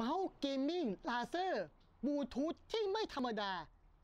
เมาส์ gaming Razer บลูทูธที่ไม่ธรรมดา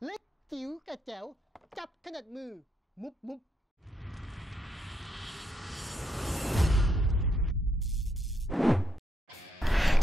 เล็กจิ๋วแต่แจ๋ว จับถนัดมือ มุบมุบ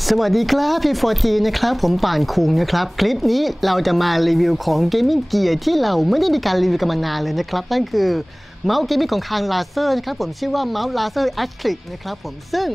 สวัสดีครับ P4G นะครับ ผมป่านคุงนะครับ คลิปนี้เราจะมารีวิวของ gaming gear ที่เราไม่ได้มีการรีวิวกันมานานเลยนะครับ นั่นคือเมาส์ gaming ของทาง Razer นะครับผมชื่อว่าเมาส์ Razer Atheris นะครับผมซึ่ง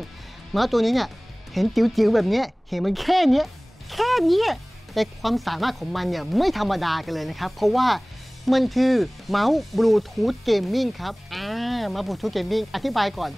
เมาส์ตัวนี้เนี่ย เห็นจิ๋วๆแบบนี้เห็นมันแค่นี้แค่นี้แต่ความสามารถของมันเนี่ยไม่ธรรมดากันเลยนะครับ เพราะว่ามันคือเมาส์บลูทูธ gaming ครับอ่าเมาส์บลูทูธ gaming อธิบายก่อน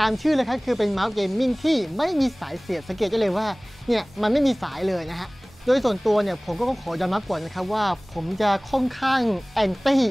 ตามชื่อเลยครับคือเป็นเมาส์ gaming ที่ไม่มีสายเสียบสังเกตได้เลยว่าเนี่ยมันไม่มีสายเลยนะฮะโดยส่วนตัวเนี่ยผมก็ขอยอมรับก่อนนะครับว่าผมจะค่อนข้าง anti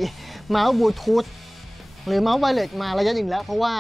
เมาส์บลูทูธหรือเมาส์ไวเลสมาระยะหนึ่งแล้ว เพราะว่า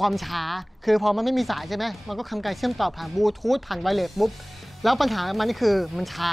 ความช้า คือพอมันไม่มีสายใช่ไหมมันก็ทำการเชื่อมต่อผ่านบลูทูธผ่านไวเลสปุ๊บ แล้วปัญหามันคือมันช้า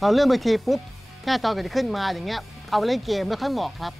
เราเลื่อนไปทีปุ๊บ หน้าจอเก็จะขึ้นมาอย่างเงี้ย เอาไปเล่นเกมไม่ค่อยเหมาะครับ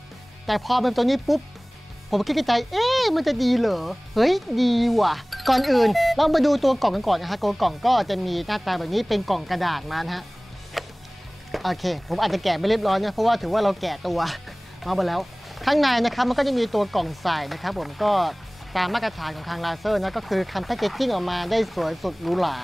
แต่พอเป็นตัวนี้ปุ๊บ ผมคิดในใจ เอ๊ะมันจะดีเหรอ เฮ้ย ดีว่ะ ก่อนอื่น เรามาดูตัวกล่องกันก่อนนะฮะตัวกล่องก็จะมีหน้าตาแบบนี้เป็นกล่องกระดาษมานะฮะ โอเค ผมอาจจะแกะไม่เรียบร้อยนะ เพราะว่าถือว่าเราแกะตัวมาหมดแล้วข้างในนะครับมันก็จะมีตัวกล่องใส่นะครับผมก็ ตามมาตรฐานของทาง Razer นะก็คือทำ packaging ออกมาได้สวยสุดหรูหรา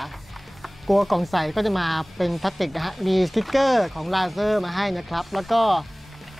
ตัวกล่องใส่ก็จะมาเป็นพลาสติกนะฮะ มีสติ๊กเกอร์ของ Razer มาให้นะครับ แล้วก็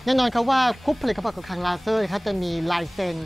แน่นอนครับว่าทุกผลิตภัณฑ์ของทาง Razer ครับจะมีลายเซ็น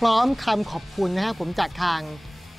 พร้อมคำขอบคุณนะครับผมจากทาง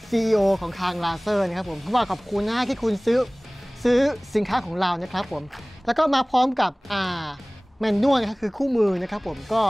CEO ของทาง Razer นะครับผมเพราะว่าขอบคุณนะที่คุณซื้อซื้อสินค้าของเรานะครับผม แล้วก็มาพร้อมกับอ่าแมนนวลนะครับคือคู่มือนะครับผมก็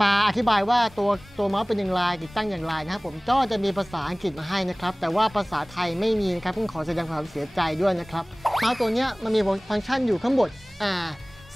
ปาอธิบายว่าตัวตัวเมาส์เป็นอย่างไรติดตั้งอย่างไรนะครับผมก็จะมีภาษาอังกฤษมาให้นะครับ แต่ว่าภาษาไทยไม่มีนะครับต้องขอแสดงความเสียใจด้วยนะครับเมาส์ตัวนี้มันมีฟังก์ชันอยู่ข้างบนอ่า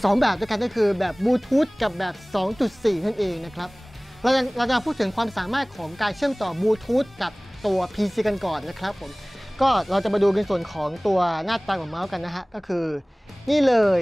สองแบบด้วยกันก็คือแบบบลูทูธกับแบบ 2.4 นั่นเองนะครับเราจะเราจะพูดถึงความสามารถของการเชื่อมต่อบลูทูธกับตัว PC กันก่อนนะครับผมก็เราจะมาดูในส่วนของตัวหน้าตาของเมาส์กันนะฮะก็คือ นี่เลย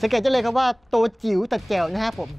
สังเกตได้เลยครับว่าตัวจิ๋วแต่แจ๋วนะครับผม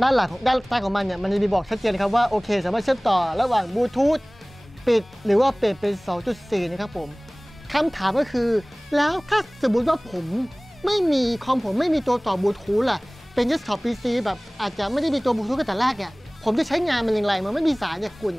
ด้านหลังของด้านใต้ของมันเนี่ยมันจะมีบอกชัดเจนครับว่าโอเค สามารถเชื่อมต่อระหว่างบลูทูธปิดหรือว่าเปลี่ยนเป็น 2.4 นะครับผมคำถามก็คือ แล้วถ้าสมมติว่าผมไม่มีคอมผมไม่มีตัวต่อบลูทูธล่ะ เป็น desktop PC แบบอาจจะไม่ได้มีตัวบลูทูธกันแต่แรกเนี่ยผมจะใช้งานมันอย่างไร มันไม่มีสายเนี่ยคุณ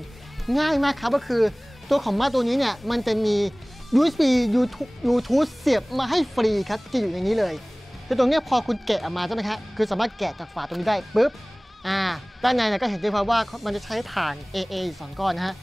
ง่ายมากครับก็คือตัวของมาตัวนี้เนี่ยมันจะมี USB Bluetooth เสียบมาให้ฟรีครับจะอยู่ในนี้เลย คือตรงนี้พอคุณแกะออกมาใช่ไหมครับคือสามารถแกะจากฝาตรงนี้ได้ปุ๊บอ่าด้านในเนี่ยก็เห็นได้ครับว่ามันจะใช้ฐาน AA สองก้อนนะฮะ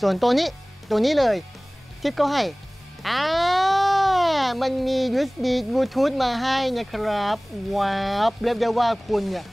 ส่วนตัวนี้ตัวนี้เลยทิปก็ให้อ่ามันมี USB Bluetooth มาให้นะครับว้าวเรียกได้ว่าคุณเนี่ย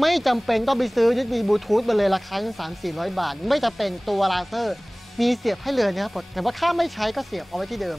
ไม่จำเป็นต้องไปซื้อ USB Bluetooth มาเลยราคา3 4 0 0บาท ไม่จะเป็นตัวลาเซอร์มีเสียบให้เลยนะครับแต่ว่าถ้าไม่ใช้ก็เสียบเอาไว้ที่เดิม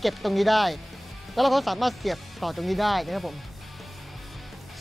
เก็บตรงนี้ได้ แล้วเราก็สามารถเสียบต่อตรงนี้ได้นะครับผม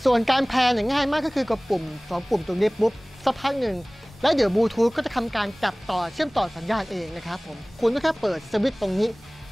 ส่วนการแพนเนี่ยง่ายมากก็คือกดปุ่ม2ปุ่มตรงนี้ปุ๊บสักพักหนึ่งแล้วเดี๋ยวบลูทูธก็จะทำการจับต่อเชื่อมต่อสัญญาณเองนะครับผมคุณก็แค่เปิดสวิตช์ตรงนี้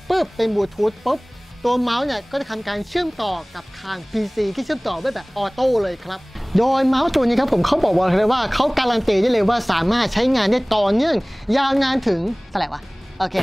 ปุ๊บเป็นบลูทูธปุ๊บตัวเมาส์เนี่ยก็จะทำการเชื่อมต่อกับทาง PC ที่เชื่อมต่อด้วยแบบออโต้เลยครับ โดยเมาส์ตัวนี้ครับผมเขาบอกว่าเลยว่าเขาการันตีได้เลยว่าสามารถใช้งานได้ต่อเนื่องยาวนานถึงเท่าไหร่วะ โอเค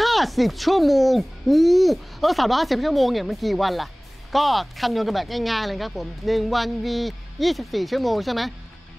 50 ชั่วโมงอู้เออ350 ชั่วโมงเนี่ยมันกี่วันล่ะ ก็คำนวณกันแบบง่ายๆเลยครับผม 1 วัน v 24 ชั่วโมงใช่ไหม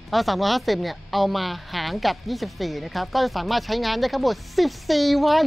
เรา350 เนี่ย เอามาหารกับ 24 นะครับ ก็จะสามารถใช้งานได้ทั้งหมด 14 วัน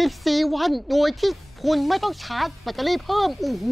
14 วัน โดยที่คุณไม่ต้องชาร์จแบตเตอรี่เพิ่ม โอ้โห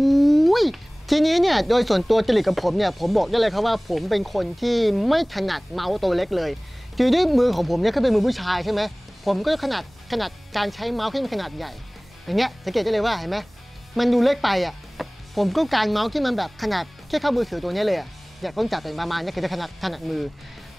ทีนี้เนี่ย โดยส่วนตัวจริตกับผมเนี่ย ผมบอกได้เลยครับว่าผมเป็นคนที่ไม่ถนัดเมาส์ตัวเล็กเลย คือด้วยมือของผมเนี่ยก็เป็นมือผู้ชายใช่ไหม ผมก็ขนาดขนาดการใช้เมาส์ที่มันขนาดใหญ่ อย่างเงี้ยสังเกตได้เลยว่าเห็นไหมมันดูเล็กไปอะผมก็การเมาส์ที่มันแบบขนาดแค่เข้ามือถือตัวนี้เลยอะอยากต้องจับเป็นประมาณนี้คือจะขนาดขนาดมือ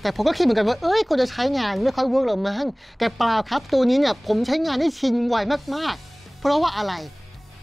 แต่ผมก็คิดเหมือนกันว่าเอ้ยกูจะใช้งานไม่ค่อย work หรอกมั้งแต่เปล่าครับตัวนี้เนี่ยผมใช้งานได้ชินไวมากๆ เพราะว่าอะไร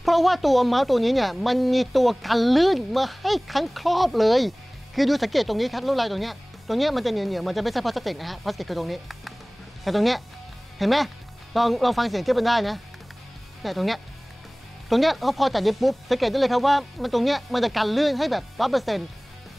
เพราะว่าตัวเมาส์ตัวนี้เนี่ยมันมีตัวกันลื่นมาให้ทั้งครอบเลย คือดูสังเกตตรงนี้ครับลวดลายตรงเนี้ยตรงเนี้ยมันจะเหนียวเหนียวมันจะไม่ใช่พลาสติกนะฮะพลาสติกคือตรงนี้ แต่ตรงเนี้ย เห็นไหมลองลองฟังเสียงเทียบกันได้นะเนี่ยตรงเนี้ยตรงเนี้ยเขาพอจัดเย็บปุ๊บสังเกตได้เลยครับว่ามันตรงเนี้ยมันจะกันลื่นให้แบบร้อยเปอร์เซ็นต์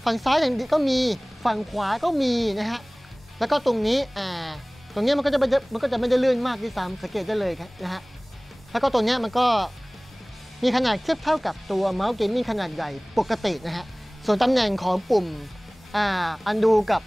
ฝั่งซ้ายอย่างนี้ก็มีฝั่งขวาก็มีนะฮะแล้วก็ตรงนี้อ่าตรงเนี้ยมันก็จะไม่มันก็จะไม่ได้ลื่นมากที่ซ้ำสังเกตได้เลยครับนะฮะแล้วก็ตัวเนี้ยมันก็มีขนาดเทียบเท่ากับตัวเมาส์ gaming ขนาดใหญ่ปกตินะฮะส่วนตำแหน่งของปุ่มอ่า undo กับ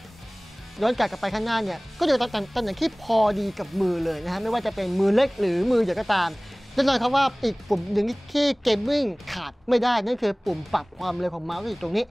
ย้อนกลับกลับไปข้างหน้าเนี่ยก็จะตำตำแหน่งที่พอดีกับมือเลยนะฮะไม่ว่าจะเป็นมือเล็กหรือมือใหญ่ก็ตามแน่นอนครับว่าอีกปุ่มหนึ่งที่ gaming ขาดไม่ได้นั่นคือปุ่มปรับความเร็วของเมาส์อยู่ตรงนี้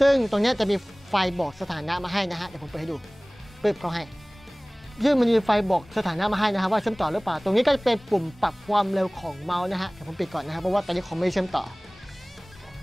ซึ่งตรงนี้จะมีไฟบอกสถานะมาให้นะฮะเดี๋ยวผมเปิดให้ดูปึ๊บเขาให้ซึ่งมันมีไฟบอกสถานะมาให้นะครับว่าเชื่อมต่อหรือเปล่า ตรงนี้ก็จะเป็นปุ่มปรับความเร็วของเมาส์นะฮะเดี๋ยวผมปิดก่อนนะครับเพราะว่าตอนนี้คอมไม่เชื่อมต่อ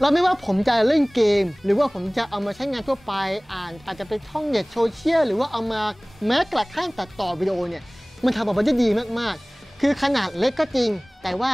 เราไม่ว่าผมจะเล่นเกม หรือว่าผมจะเอามาใช้งานทั่วไปอ่าน อาจจะเป็นท่องเน็ตโซเชียลหรือว่าเอามาแม้กระทั่งตัดต่อวิดีโอเนี่ยมันทำออกมาได้ดีมากๆ คือขนาดเล็กก็จริง แต่ว่า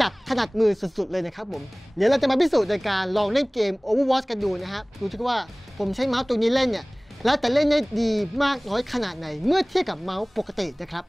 จับถนัดมือสุดๆเลยนะครับผม เดี๋ยวเราจะมาพิสูจน์โดยการลองเล่นเกม Overwatch กันดูนะครับดูสิว่าผมใช้เมาส์ตัวนี้เล่นเนี่ยแล้วจะเล่นได้ดีมากน้อยขนาดไหนเมื่อเทียบกับเมาส์ปกตินะครับ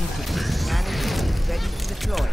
Nano boost is ready to deploy.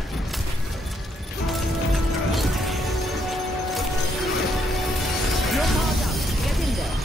You're powered up. Get in there.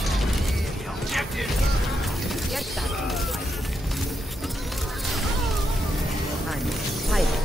The objective. Get that. I'm pilot.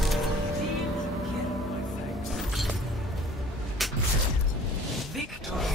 Victory.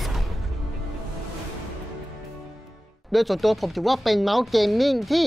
โดยส่วนตัวผมถือว่าเป็นเมาส์ gaming ที่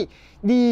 ดี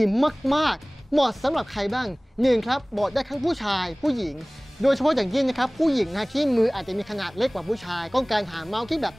มากๆ เหมาะสำหรับใครบ้างหนึ่งครับบอกได้ทั้งผู้ชายผู้หญิง โดยเฉพาะอย่างยิ่งนะครับผู้หญิงนะที่มืออาจจะมีขนาดเล็กกว่าผู้ชายต้องการหาเมาส์ที่แบบ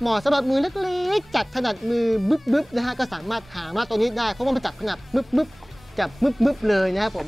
เหมาะสำหรับมือเล็กๆจับถนัดมือบึ๊บๆนะฮะก็สามารถหาเมาส์ตัวนี้ได้เพราะว่ามันจับถนัดบึ๊บๆจับบึ๊บๆเลยนะครับผม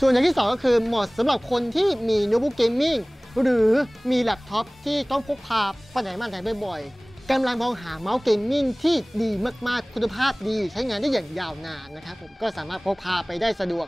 ส่วนอย่างที่ 2 ก็คือเหมาะสำหรับคนที่มีโน้ตบุ๊ก gaming หรือมีแล็ปท็อปที่ต้องพกพาไปไหนมาไหนบ่อยๆ กำลังมองหาเมาส์เกมมิ่งที่ดีมากๆ คุณภาพดีใช้งานได้อย่างยาวนานนะครับผมก็สามารถพกพาไปได้สะดวก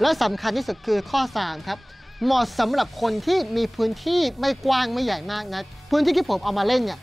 และสำคัญที่สุดคือข้อ 3 ครับเหมาะสำหรับคนที่มีพื้นที่ไม่กว้างไม่ใหญ่มากนะพื้นที่ที่ผมเอามาเล่นเนี่ย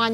มัน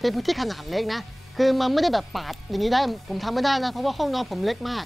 เป็นพื้นที่ขนาดเล็กนะคือมันไม่ได้แบบปาดอย่างนี้ได้ผมทำไม่ได้นะเพราะว่าห้องนอนผมเล็กมาก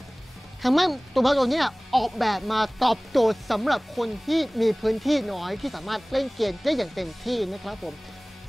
ทำให้ตัวพัดตัวนี้ออกแบบมาตอบโจทย์สำหรับคนที่มีพื้นที่น้อยที่สามารถเล่นเกมได้อย่างเต็มที่นะครับผม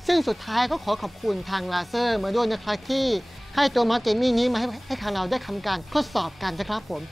ซึ่งสุดท้ายก็ขอขอบคุณทาง Razer มาด้วยนะครับที่ให้ตัวเมาส์ gaming นี้มาให้ให้ทางเราได้ทำการทดสอบกันนะครับผม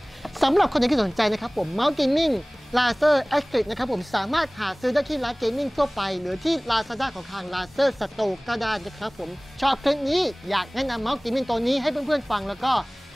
สำหรับคนที่สนใจนะครับผมเมาส์ gaming Razer Atheris นะครับผมสามารถหาซื้อได้ที่ร้าน gaming ทั่วไป หรือที่ Lazada ของทาง Razer Store ก็ได้นะครับผม ชอบคลิปนี้อยากแนะนำเมาส์ gaming ตัวนี้ให้เพื่อนๆฟังแล้วก็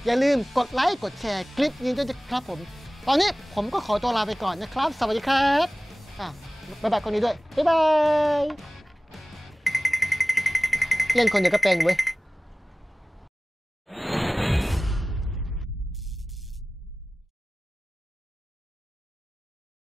อย่าลืมกดไลค์กดแชร์คลิปนี้ด้วยนะครับผม ตอนนี้ผมก็ขอตัวลาไปก่อนนะครับ สวัสดีครับอะบ๊ายบายคนนี้ด้วย บ๊ายบาย เล่นคนเดียวก็เป็นเว้ย